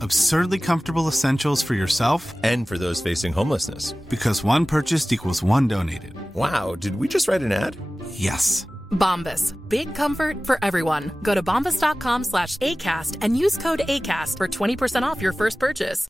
Absurdly comfortable essentials for yourself And for those facing homelessness. because one purchased equals one donated. Wow, did we just write an ad? Yes. Bombas. Big comfort for everyone. Go to bombas.com slash ACAST and use code ACAST for 20% off your first purchase.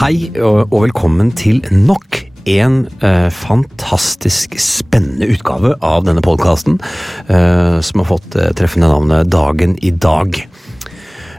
Hei og velkommen til nok en eh, fantastisk spennende utgave av denne podkasten, eh, som har fått eh, treffende navnet Dagen i dag.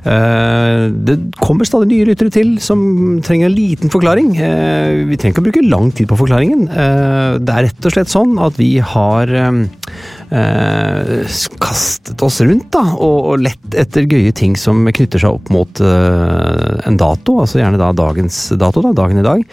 Eh, det kommer stadig nye lyttere til som trenger en liten forklaring. Eh, vi trenger ikke å bruke lang tid på forklaringen. Eh, det er rett og slett sånn at vi har eh, kastet oss rundt da, og, og lett etter gøye ting som knytter seg opp mot eh, en dato, altså gjerne da dagens dato, da, dagen i dag.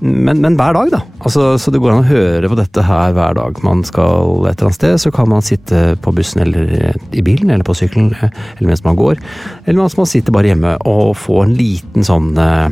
Men, men hver dag, da. Altså, så det går an å høre på dette her hver dag man skal et eller annet sted. Så kan man sitte på bussen eller i bilen eller på sykkelen eh, eller mens man går. Eller mens man sitter bare hjemme og får en liten sånn eh,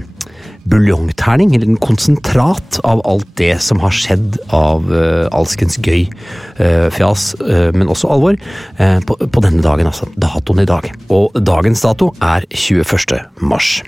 buljongterning, eller en konsentrat av alt det som har skjedd av uh, alskens gøy uh, fjas, uh, men også alvor, eh, på, på denne dagen, altså datoen i dag. Og dagens dato er 21. mars.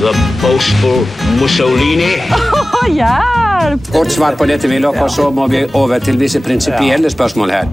The boastful Mussolini. Kort svar på dette, Willoch, og så må vi over til visse prinsipielle spørsmål her.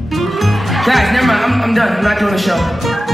Guys, never mind. I'm, I'm done. I'm not doing the show.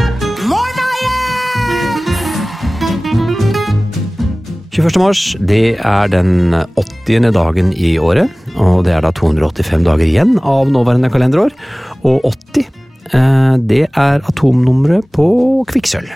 21. mars, det er den 80. dagen i året, og det er da 285 dager igjen av nåværende kalenderår. Og 80, eh, det er atomnummeret på kvikksølv.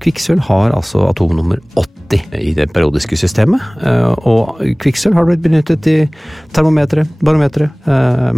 Kvikksølv har altså atomnummer 80 i det periodiske systemet, eh, og kvikksølv har blitt benyttet i termometre, barometre, eh,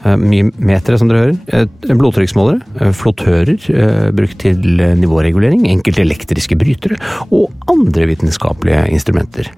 Eh, Mye metere, som dere hører. Eh, Blodtrykksmålere. eh, Flottører brukt til nivåregulering. Enkelte elektriske brytere. Og andre vitenskapelige instrumenter.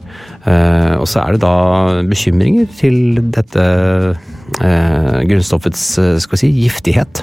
Og så er det da bekymringer til dette grunnstoffets skal vi si, giftighet.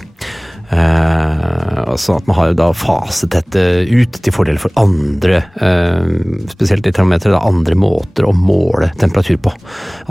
Eh, sånn at man har da faset dette ut til fordel for andre, eh, spesielt i termometeret, andre måter å måle temperatur på.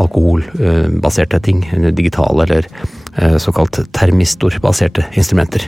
Alkoholbaserte ting, digitale eller eh, såkalt termistorbaserte instrumenter.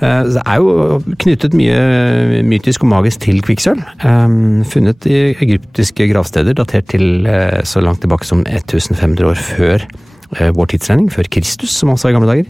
Eh, Det er jo knyttet mye mytisk og magisk til kvikksølv. eh, Funnet i egyptiske gravsteder datert til eh, så langt tilbake som 1500 år før eh, vår tidsregning, før Kristus, som også er i gamle dager.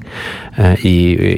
Eh, I,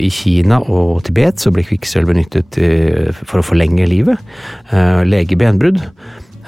I Kina og Tibet så ble kvikksølv benyttet eh, for å forlenge livet, eh, lege benbrudd,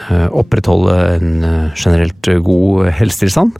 eh, opprettholde en eh, generelt god helsetilstand.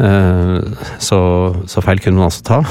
Eh, Så, så feil kunne man altså ta.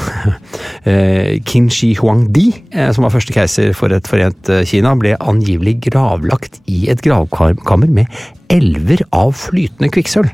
Eh, Qin Shi Huangdi, eh, som var første keiser for et forent eh, Kina, ble angivelig gravlagt i et gravkammer med elver av flytende kvikksølv.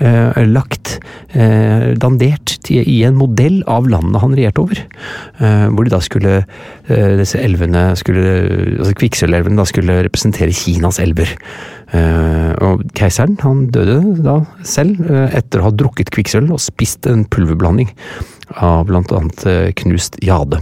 Eh, lagt, eh, dandert i en modell av landet han regjerte over. Eh, hvor de da skulle, disse elvene skulle, altså kvikksølvelvene da skulle representere Kinas elver. Og keiseren han døde da selv etter å ha drukket kvikksølv og spist en pulverblanding av eh, knust jade.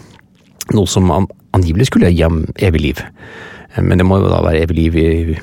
Noe som an, angivelig skulle gi ham evig liv. Men det må jo da være evig liv i,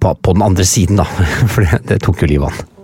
på, på den andre siden, da. For det, det tok jo livet av han.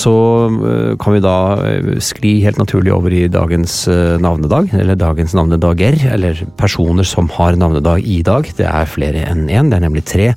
Så eh, kan vi da eh, skli helt naturlig over i dagens eh, navnedag, eller dagens navnedager, eller personer som har navnedag i dag. Det er flere enn én, det er nemlig tre,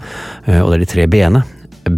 og det er de tre b-ene.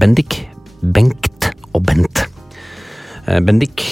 Bendik, Bengt og Bent. Bendik,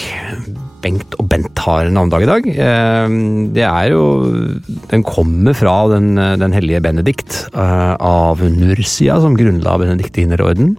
Bengt og Bent har navnedag i dag. Det er jo Den kommer fra den, den hellige Benedikt av Nursia, som grunnla benediktinerorden.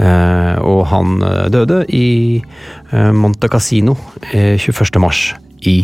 Eh, og han eh, døde i eh, Monte Cassino 21. mars i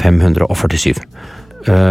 547.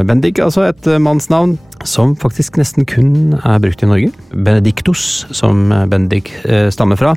Bendik, altså et mannsnavn som faktisk nesten kun er brukt i Norge. Benedictus, som Bendik stammer fra,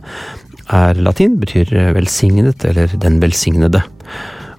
er latin, betyr velsignet eller den velsignede.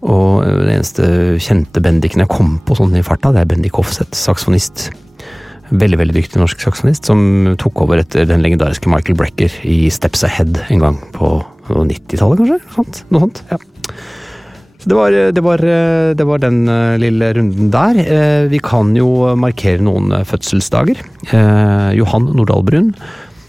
Og den eneste kjente Bendiken jeg kom på sånn i farta, det er Bendik Hofseth, saksofonist veldig veldig dyktig norsk saksofonist som tok over etter den legendariske Michael Brecker i Steps Ahead en gang på 90-tallet, kanskje? Sånt. Noe sånt ja. Så det var, det, var, det var, den eh, lille runden der. Eh, vi kan jo markere noen fødselsdager. Eh, Johan Nordahl Brun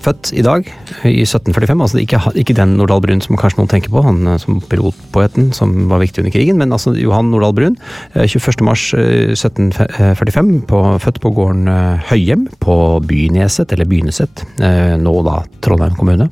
født i dag, i 1745. altså Ikke, ikke den Nordahl Brun som kanskje noen tenker på, han eh, som pilotpoeten som var viktig under krigen, men altså Johan Nordahl Brun. 21.3.1745, eh, født på gården eh, Høyhjem på Byneset, eller Byneset, nå da Trondheim kommune.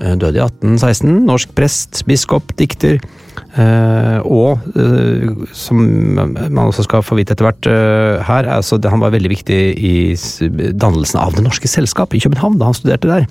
Døde i 1816. Norsk prest, biskop, dikter. Uh, og uh, som man også skal få vite etter hvert uh, her, altså, han var veldig viktig i dannelsen av Det Norske Selskap i København da han studerte der.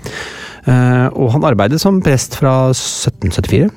og han arbeidet som prest fra 1774,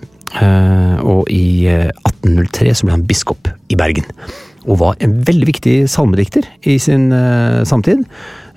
og i 1803 så ble han biskop i Bergen. Og var en veldig viktig salmedikter i sin samtid.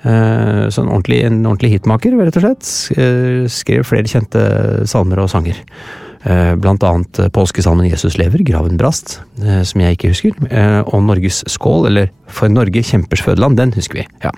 Så en ordentlig, en ordentlig hitmaker, rett og slett. Skrev flere kjente salmer og sanger. Eh, blant annet eh, påskesalmen 'Jesus lever', 'Graven brast', eh, som jeg ikke husker, og Norges skål, eller 'For Norge kjempers fødeland', den husker vi. ja.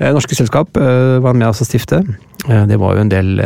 Norske Selskap var med oss å stifte. Det var jo en del,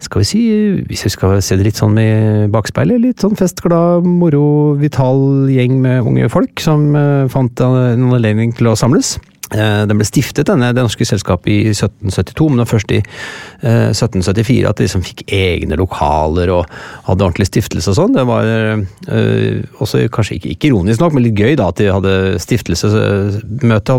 skal vi si, hvis vi skal se det litt sånn med bakspeilet, litt sånn festglad, moro, vital gjeng med unge folk som fant en anledning til å samles. Eh, den ble stiftet, denne, det norske selskapet, i 1772, men det var først i 1774 eh, at de liksom fikk egne lokaler og hadde ordentlig stiftelse og sånn. Det var uh, også kanskje ikke, ikke, ironisk nok, men litt gøy da at de hadde stiftelsesmøte.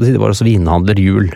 Det var også vinhandlerjul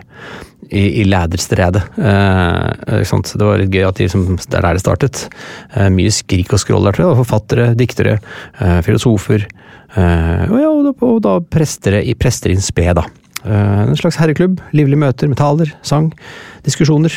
i, i Læderstredet. Uh, det var litt gøy at de, liksom, det er der det startet. Mye skrik og skroll der, tror jeg. Forfattere, diktere, filosofer. og ja, og da, og da prestere i in spe, da. Eh, en slags herreklubb. Livlige møter, med taler, sang, diskusjoner.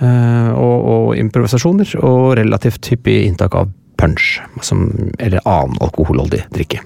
Eh, og, og improvisasjoner, og relativt hyppig inntak av punch, som, eller annen alkoholholdig drikke.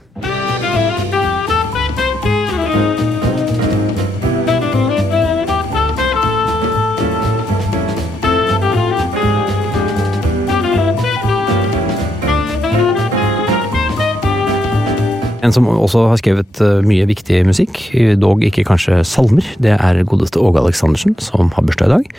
En som også har skrevet eh, mye viktig musikk, dog ikke kanskje salmer, det er godeste Åge Aleksandersen, som har bursdag i dag.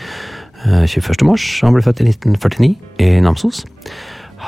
21. Eh, mars. Han ble født i 1949 i Namsos.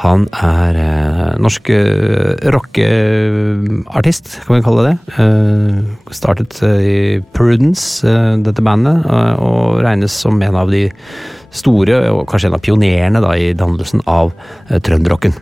Han er eh, norsk rockeartist, kan vi kalle det. Startet i Prudence, dette bandet, og regnes som en av de store, og kanskje en av pionerene da, i dannelsen av trønderrocken.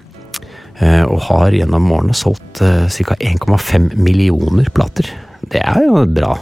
Eh, og har gjennom årene solgt eh, ca. 1,5 millioner plater. Det er jo bra.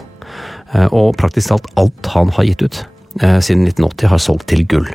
Eh, og praktisk talt alt han har gitt ut siden 1980 har solgt til gull.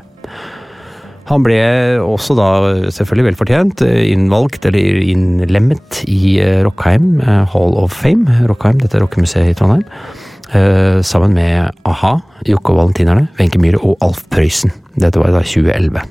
Han ble også da selvfølgelig velfortjent innvalgt, eller innlemmet, i Rockheim Hall of Fame. Rockheim, dette rockemuseet i Trondheim. Sammen med a-ha, Jokke og Valentinerne, Wenche Myhre og Alf Prøysen. Dette var da 2011.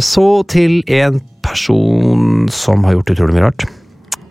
Så til en person som har gjort utrolig mye rart.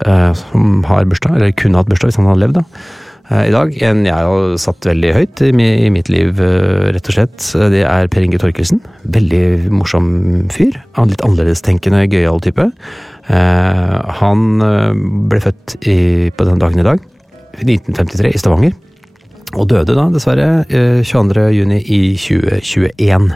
Uh, som har bursdag, eller kunne hatt bursdag hvis han hadde levd da. Uh, i dag. En jeg har satt veldig høyt i, i mitt liv, uh, rett og slett. Det er Per Inge Torkelsen. Veldig morsom fyr. Han litt annerledestenkende, gøyal type. han ble født i, på den dagen i dag, 1953, i Stavanger. Og døde da, dessverre, 22. juni i 2021.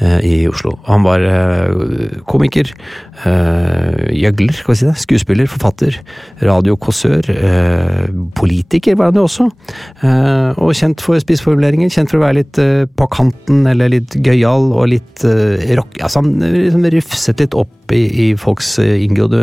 eh, i Oslo. Han var eh, komiker, eh, gjøgler, skal vi si det, skuespiller, forfatter, radiokåsør, politiker var han jo også. Og kjent for spissformuleringer, kjent for å være litt på kanten eller litt gøyal og litt rock... Altså han liksom rufset litt opp i, i folks inngrodde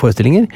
forestillinger.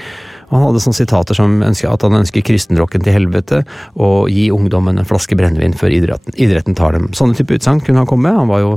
Og han hadde sånne sitater som ønsker, at han ønsker kristenrocken til helvete og gi ungdommen en flaske brennevin før idretten, idretten tar dem. Sånne type utsagn kunne han komme med. Han var jo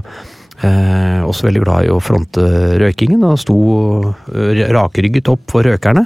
eh, også veldig glad i å fronte røykingen, og sto eh, rakrygget opp for røkerne.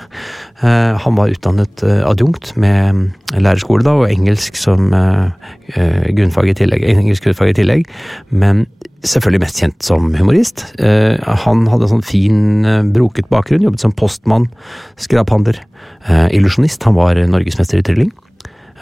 Eh, han var utdannet eh, adjunkt med lærerskole da, og engelsk som eh, eh, grunnfag i tillegg, engelsk grunnfag i tillegg. Men selvfølgelig mest kjent som humorist. Eh, han hadde en sånn fin, eh, broket bakgrunn, jobbet som postmann, skraphandler, eh, illusjonist. Han var norgesmester i trylling.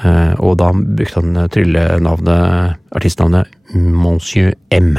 Eh, og da brukte han tryllenavnet, artistnavnet Monsieur M.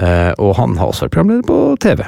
Eh, og han har også vært programleder på TV.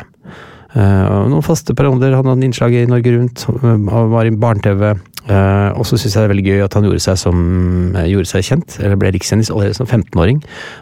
Eh, noen faste perioder hadde han innslag i Norge Rundt, han var i barne-TV. Eh, og så syns jeg det er veldig gøy at han gjorde seg, som, eh, gjorde seg kjent, eller ble rikskjendis allerede som 15-åring,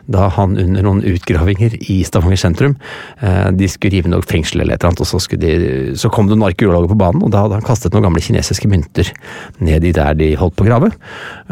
da han under noen utgravinger i Stavanger sentrum eh, De skulle rive noe fengsel eller et eller annet, og så, de, så kom det noen arkeologer på banen, og da hadde han kastet noen gamle kinesiske mynter ned i der de holdt på å grave.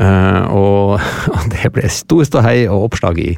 Eh, og det ble stor ståhei og oppslag i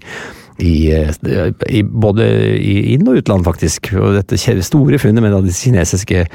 i, i, både i inn- og utland, faktisk. Og dette store funnet med de kinesiske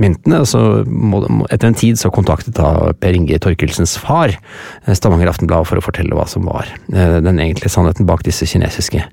myntene. og så må, Etter en tid så kontaktet da Per Inge Torkelsens far eh, Stavanger Aftenblad for å fortelle hva som var eh, den egentlige sannheten bak disse kinesiske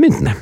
myntene.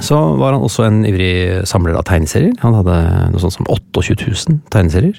Så var han også en ivrig samler av tegneserier. Han hadde noe sånt som 28 000 tegneserier,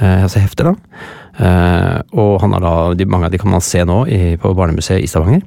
eh, altså hefter, da. Eh, og han har da, mange av de kan man se nå på Barnemuseet i Stavanger.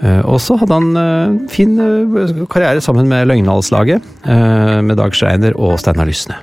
Eh, og så hadde han eh, fin eh, karriere sammen med Løgnhalslaget, med Dag Schreiner og Steinar Lysne.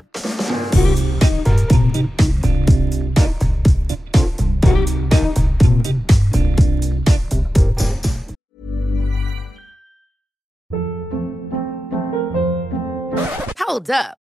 Hold up.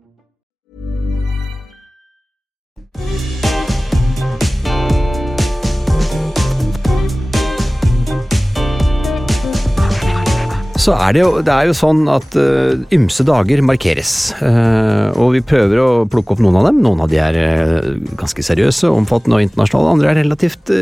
Så er det jo, det er jo sånn at uh, ymse dager markeres. Uh, og vi prøver å plukke opp noen av dem. Noen av de er uh, ganske seriøse, omfattende og internasjonale. Andre er relativt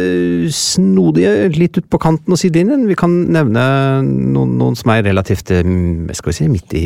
snodige, litt ut på kanten og sidelinjen. Vi kan nevne noen, noen som er relativt skal vi si, midt i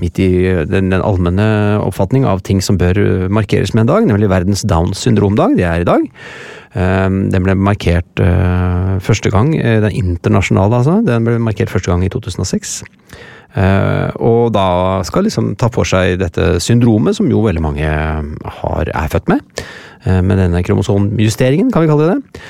midt i den, den allmenne oppfatning av ting som bør markeres med en dag, nemlig verdens Downs syndromdag. Det er i dag. Eh, Den ble markert eh, første gang, eh, den internasjonale altså, den ble markert første gang i 2006. Eh, og da skal liksom ta for seg dette syndromet som jo veldig mange har, er født med. Med denne kromosomjusteringen, kan vi kalle det det.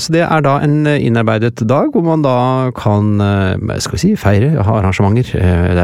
Så det er da en innarbeidet dag hvor man da kan skal vi si, feire, ha arrangementer.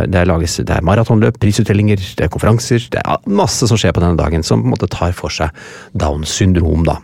Det er, lages, det er maratonløp, prisutdelinger, det er konferanser. Det er masse som skjer på denne dagen som på en måte tar for seg Downs syndrom, da.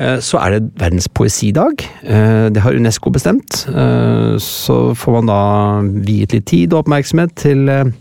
Eh, Så er det verdens poesidag. Eh, Det har UNESCO bestemt. Eh, Så får man da viet litt tid og oppmerksomhet til,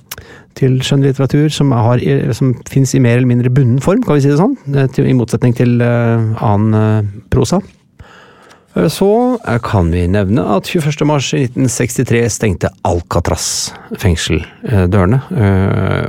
til skjønnlitteratur som, har, som fins i mer eller mindre bunnen form, kan vi si det sånn, i motsetning til annen prosa. Så kan vi nevne at 21. mars 1963 stengte Alcatraz fengsel dørene,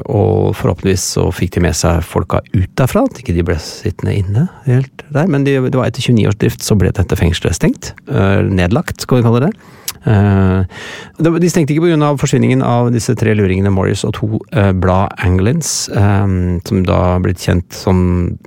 og forhåpentligvis så fikk de med seg folka ut derfra, at ikke de ble sittende inne helt der, men det var etter 29 års drift så ble dette fengselet stengt, nedlagt skal vi kalle det. De stengte ikke pga. forsvinningen av disse tre luringene Morris og to blad Anglins, som da blitt kjent som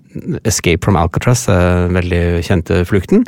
Escape from Alcatraz, den veldig kjente flukten.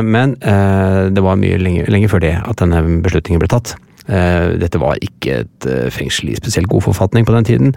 Men det var mye lenge, før det at denne beslutningen ble tatt. Dette var ikke et fengsel i spesielt god forfatning på den tiden,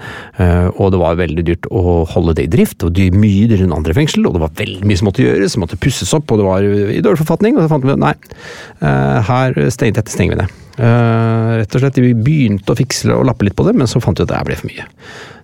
og det var veldig dyrt å holde det i drift, og det mye dyrere enn andre fengsel, og det var veldig mye som måtte gjøres, som måtte pusses opp, og det var i dårlig forfatning, og så fant vi nei, her stenger, dette stenger vi ned. Rett og slett, Vi begynte å fikse og lappe litt på det, men så fant vi at det ble for mye.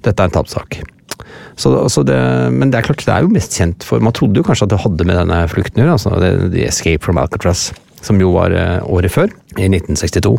Dette er en tapssak. Så, så det, men det er klart, det er jo mest kjent for Man trodde jo kanskje at det hadde med denne flukten å altså The Escape from Alcatraz som jo var året før, i 1962.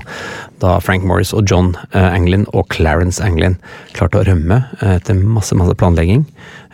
Da Frank Morris og John Anglin og Clarence Anglin klarte å rømme etter masse, masse planlegging.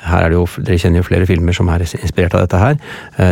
Her er det jo, Dere kjenner jo flere filmer som er inspirert av dette her.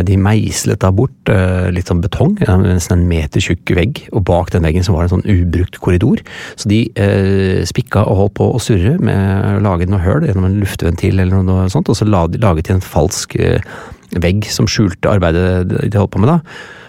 De meislet da bort litt sånn betong, nesten en meter tjukk vegg, og bak den veggen så var det en sånn ubrukt korridor. Så de eh, spikka og holdt på å surre med å lage noe høl gjennom en luftventil eller noe sånt, og så laget de en falsk eh, vegg som skjulte arbeidet de holdt på med da.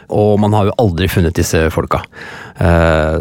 Og man har jo aldri funnet disse folka.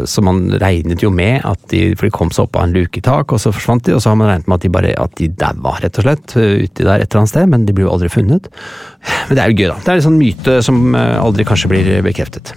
Så man regnet jo med at de For de kom seg opp av en luketak, i tak, og så forsvant de, og så har man regnet med at de bare at de daua, rett og slett, uti der et eller annet sted, men de blir jo aldri funnet. Men det er jo gøy, da. Det er en sånn myte som aldri kanskje blir bekreftet.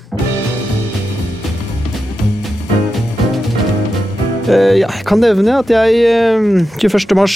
Ja, jeg kan nevne at jeg 21. mars,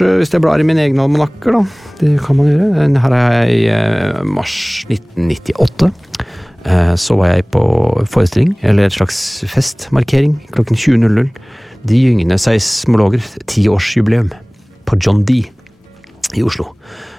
hvis jeg blar i mine egne almanakker, da Det kan man gjøre. Her er jeg mars 1998 så var jeg på forestilling, eller et slags festmarkering, klokken 20.00. De gyngende seismologer, tiårsjubileum, på John D. i Oslo.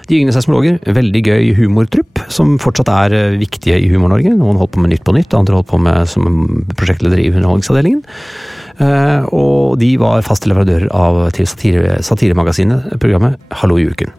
De gyngende seismologer, veldig gøy humortrupp, som fortsatt er viktige i Humor-Norge. Noen holdt på med Nytt på Nytt, andre holdt på med som prosjektleder i Underholdningsavdelingen. Og de var faste leverandører av til satire, satiremagasinet, programmet Hallo i uken.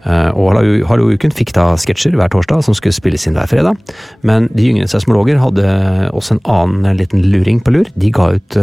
Og Hallo i uken fikk da sketsjer hver torsdag som skulle spilles inn hver fredag. Men de gyngende seismologer hadde også en annen liten luring på lur. De ga ut,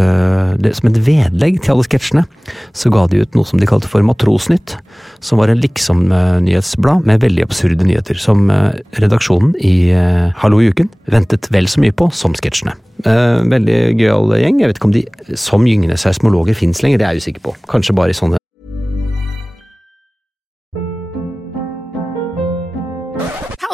det, som et vedlegg til alle sketsjene, så ga de ut noe som de kalte for Matrosnytt. Som var en liksom-nyhetsblad med veldig absurde nyheter. Som redaksjonen i Hallo i uken ventet vel så mye på som sketsjene. Veldig gøyal gjeng. Jeg vet ikke om de som gyngende seismologer fins lenger, det er jeg usikker på. Kanskje bare i sånne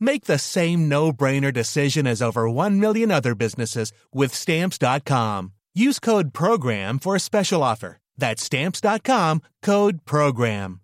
Make the same no-brainer decision as over 1 million other businesses with stamps.com. Use code program for a special offer. That's stamps.com, code program.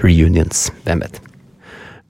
Reunions, hvem vet.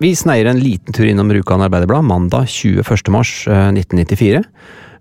Vi sneier en liten tur innom Rjukan Arbeiderblad mandag 21. mars 1994.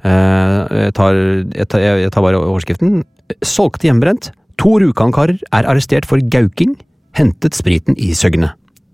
Jeg tar, jeg, tar, jeg tar bare overskriften. Solgte hjemmebrent. To Rjukan-karer er arrestert for gauking. Hentet spriten i Søgne.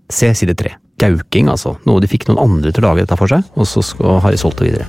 Se side tre. gauking, altså. Noe de fikk noen andre til å lage dette for seg, og så har de solgt det videre.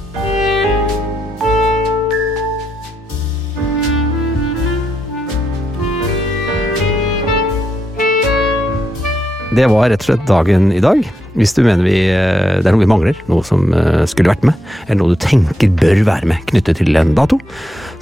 Det var rett og slett dagen i dag. Hvis du mener vi, eh, det er noe vi mangler, noe som eh, skulle vært med, eller noe du tenker bør være med knyttet til en dato,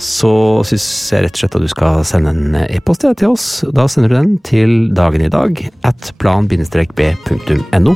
så syns jeg rett og slett at du skal sende en e-post til oss. Da sender du den til dagen i dag at plan-b.no.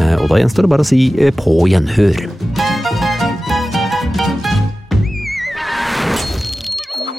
Eh, og da gjenstår det bare å si på gjenhør.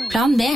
Plan B.